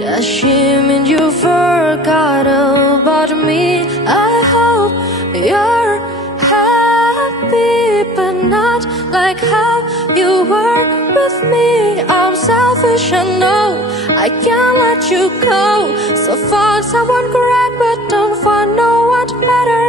Does she mean you forgot about me? I hope you're happy, but not like how you were with me. I'm selfish, I know I can't let you go. So find someone great, but don't find no one better.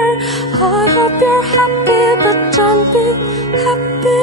I hope you're happy, but don't be happier.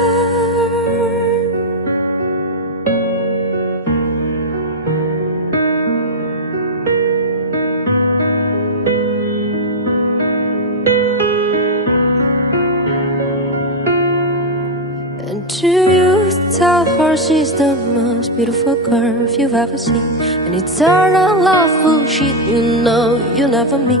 Do you tell her she's the most beautiful girl you've ever seen? And eternal love bullshit you know you never mean.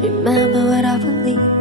Remember what I believe.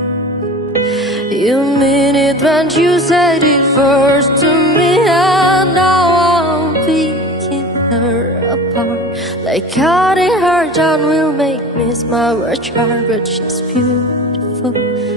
You mean it when you said it first to me, and now I'm picking her apart. Like cutting her down will make me smile, work hard, but she's beautiful.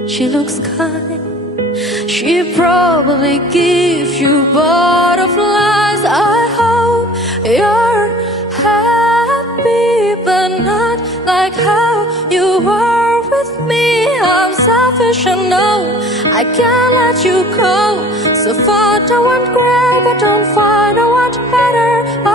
She looks kind. She probably gives you butterflies. I hope you're happy, but not like how you were with me. I'm selfish, I know I can't let you go. So far, I want great, but don't find I want better.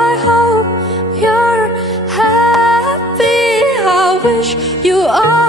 I hope you're happy. I wish you all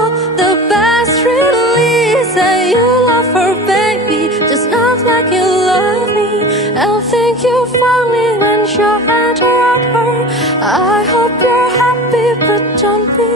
her, baby, just not like you love me. I'll think you're funny when your hand around her. I hope you're happy, but don't be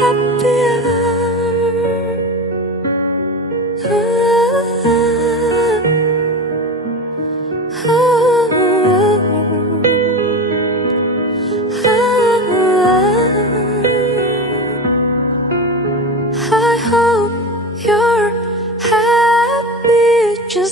happier.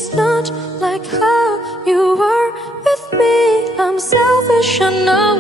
Just not like how you were with me. I'm selfish, I know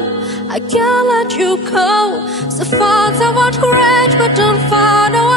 I can't let you go. So far, I want great, but don't find.